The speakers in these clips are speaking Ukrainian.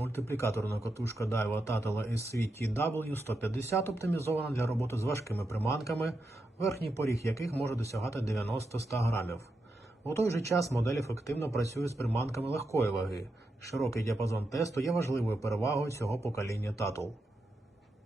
Мультиплікаторна катушка Daiwa Tatala SVTW 150 оптимізована для роботи з важкими приманками, верхній поріг яких може досягати 90-100 грамів. У той же час модель ефективно працює з приманками легкої ваги. Широкий діапазон тесту є важливою перевагою цього покоління Tattle.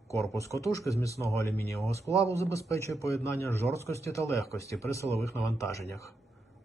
Корпус котушки з міцного алюмінієвого сплаву забезпечує поєднання жорсткості та легкості при силових навантаженнях.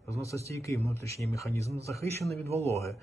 Зносостійкий внутрішній механізм захищений від вологи,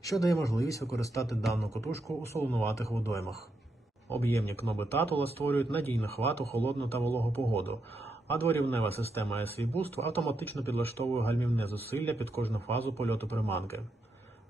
що дає можливість використати дану котушку у солонуватих водоймах. Об'ємні кноби татула створюють надійний хват у холодну та вологу погоду, а дворівнева система SV Boost автоматично підлаштовує гальмівне зусилля під кожну фазу польоту приманки.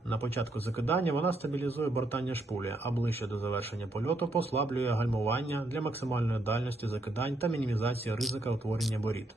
На початку закидання вона стабілізує бортання шпулі, а ближче до завершення польоту послаблює гальмування для максимальної дальності закидань та мінімізації ризика утворення борід.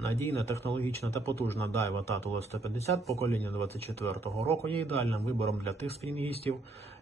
Надійна, технологічна та потужна Daiwa Tatula 150 покоління 24-го року є ідеальним вибором для тих спінінгістів,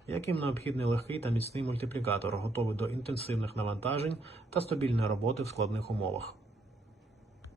яким необхідний легкий та міцний мультиплікатор, готовий до інтенсивних навантажень та стабільної роботи в складних умовах.